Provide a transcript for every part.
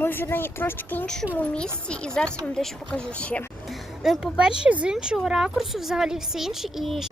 Ми вже на трошки іншому місці і зараз вам дещо покажу ще. Ну, по-перше, з іншого ракурсу взагалі все інше і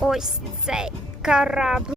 ось цей корабль.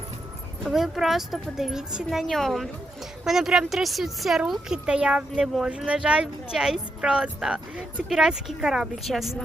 Ви просто подивіться на нього. Мене прям трясуться руки, та я не можу. На жаль, вчаюсь просто. Це піратський корабль, чесно.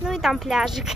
Ну і там пляжик.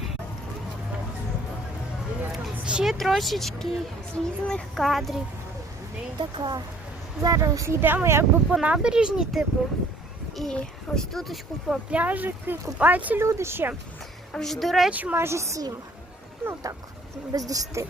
Ще трошечки різних кадрів. Така. Зараз йдемо якби по набережні, типу. І ось тут ось купа пляжики, купаються люди ще. А вже, до речі, майже сім. Ну так, без десяти.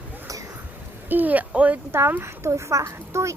І ой, там той фах, той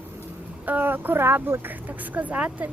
е, кораблик, так сказати.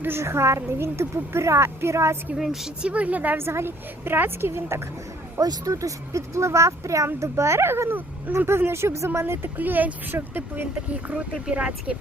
Дуже гарний. Він типу піра, піратський. Він в житті виглядає взагалі піратський. Він так ось тут ось підпливав прямо до берега. Ну, напевно, щоб заманити клієнтів, щоб типу він такий крутий піратський.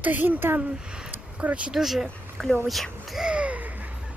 То він там, коротше, дуже кльовий.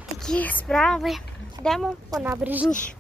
Такі справи. Йдемо по набережній.